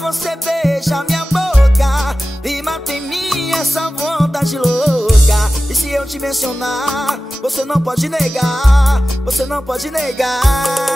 você beija minha boca E mata em mim essa vontade louca. E se eu te mencionar, você não pode negar Você não pode negar.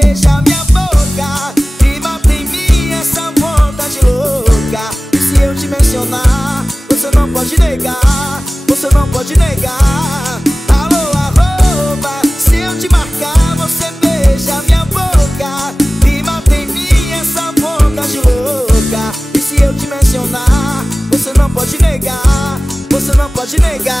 não pode negar. Alô, arroba, se eu te marcar Você beija minha boca. E mata em mim essa vontade louca. E se eu te mencionar Você não pode negar, você não pode negar.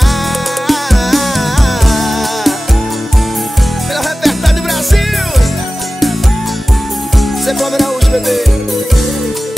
Você pode virar hoje, bebê